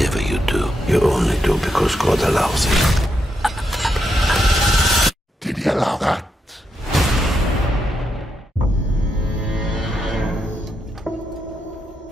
Whatever you do, you only do because God allows it. Did he allow that?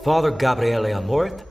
Father Gabriele Amort.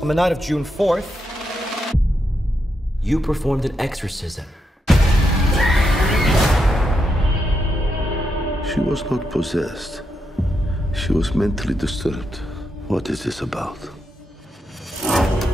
On the night of June 4th, you performed an exorcism. She was not possessed. She was mentally disturbed. What is this about?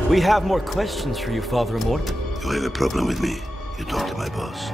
We have more questions for you, Father Amort. You have a problem with me? You talk to my boss.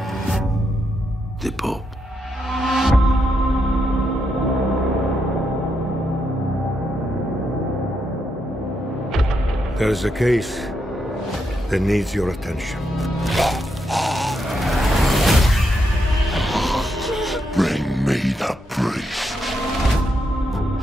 The Pope. There is a case that needs your attention.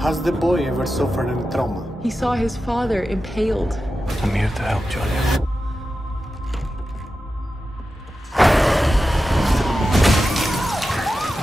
Has the boy ever suffered any trauma? He saw his father impaled. I'm here to help, Julia.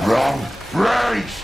Wrong priest!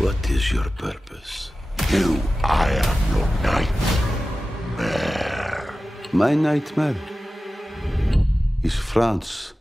What is your purpose? You, I am your nightmare. My nightmare is France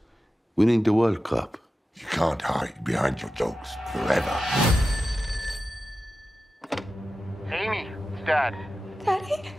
winning the World Cup. You can't hide behind your jokes forever. Amy, it's Dad. Daddy?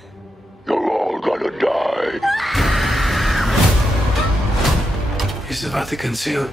You're all gonna die. Is the Vatican sealed?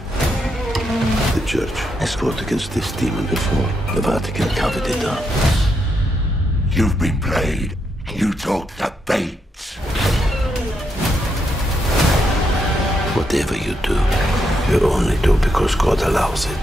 The Church has fought against this demon before. The Vatican covered it up. You've been played. You talk the bait. Whatever you do, you only do because God allows it.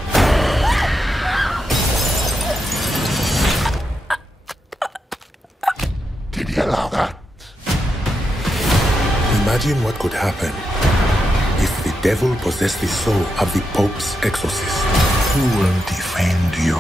Did he allow that? Imagine what could happen if the devil possessed the soul of the Pope's exorcist. Who will defend you?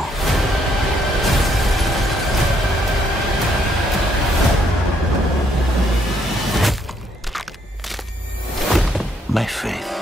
My faith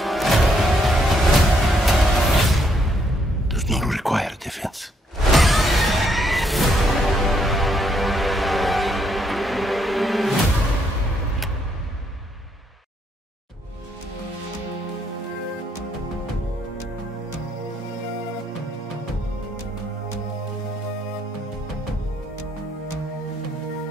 not require a defense.